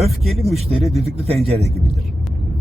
Öfkeli müşteri düdüklü tencere gibidir.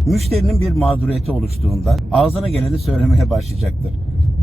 Müşterinin bir mağduriyeti oluştuğunda ağzına geleni söylemeye başlayacaktır.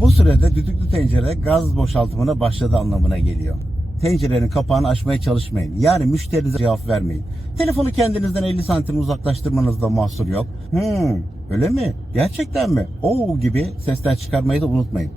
Bu sürede düdüklü tencere gaz boşaltımına başladı anlamına geliyor. Tencerenin kapağını açmaya çalışmayın. Yani müşterinize cevap vermeyin. Telefonu kendinizden 50 santim uzaklaştırmanızda mahsur yok. Hmm, öyle mi? Gerçekten mi? Oo gibi sesler çıkarmayı da unutmayın.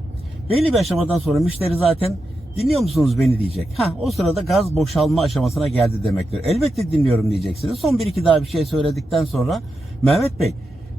Belli bir aşamadan sonra müşteri zaten dinliyor musunuz beni diyecek. Ha o sırada gaz boşalma aşamasına geldi demektir. Elbette dinliyorum diyeceksiniz. Son bir iki daha bir şey söyledikten sonra Mehmet Bey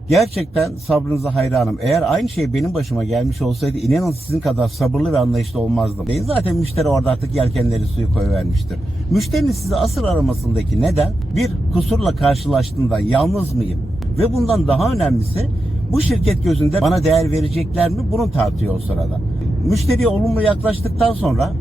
gerçekten sabrınıza hayranım. Eğer aynı şey benim başıma gelmiş olsaydı inanın sizin kadar sabırlı ve anlayışlı olmazdım. Deyin zaten müşteri orada artık yelkenleri suyu koyuvermiştir. Müşterinin sizi asır aramasındaki neden bir kusurla karşılaştığında yalnız mıyım? Ve bundan daha önemlisi bu şirket gözünde bana değer verecekler mi? Bunun tartıyor o sırada. Müşteriye olumlu yaklaştıktan sonra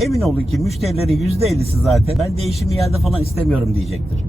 emin olun ki müşterilerin %50'si zaten ben değişim iade falan istemiyorum diyecektir.